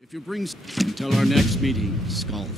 If you bring s- until our next meeting, Skulf.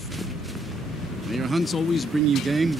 May your hunts always bring you game.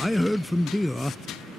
I heard from Deor.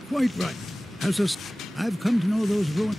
Quite right. As a, s- I've come to know those ruins.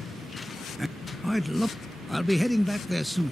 I'd love. I'll be heading back there soon.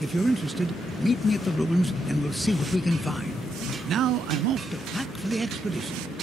If you're interested, meet me at the ruins and we'll see what we can find. Now I'm off to pack for the expedition.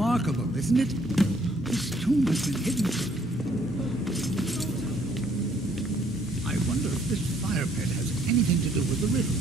Remarkable, isn't it? This tomb has been hidden. I wonder if this fire pit has anything to do with the riddle.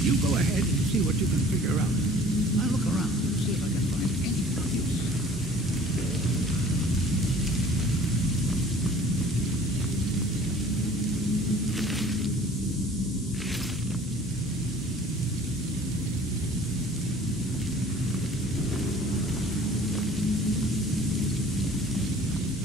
You go ahead and see what you can figure out. I'll look around and see if I can find anything of use.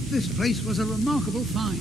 This place was a remarkable find.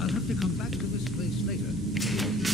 I'll have to come back to this place later.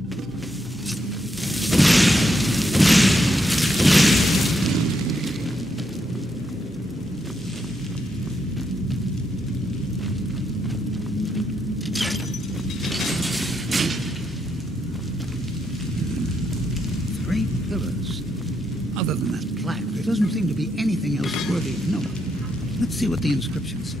There doesn't seem to be anything else worthy of note. Let's see what the inscription says.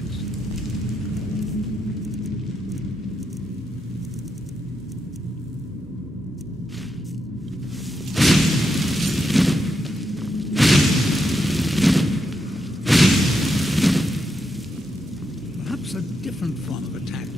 Perhaps a different form of attack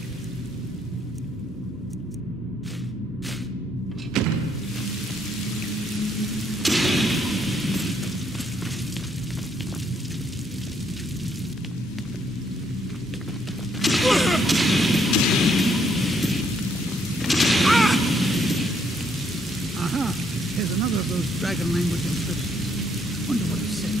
those dragon language inscriptions. Wonder what it says.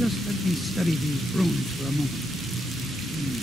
Just let me study these runes for a moment. Hmm.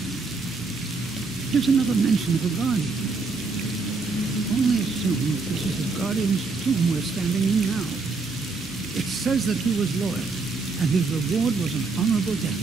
Here's another mention of a guardian. Only assume that this is the guardian's tomb we're standing in now. It says that he was loyal, and his reward was an honorable death.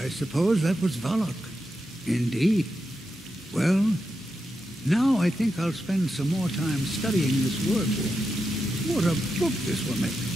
I suppose that was Vahlok. Indeed. Well, now I think I'll spend some more time studying this word. What a book this will make.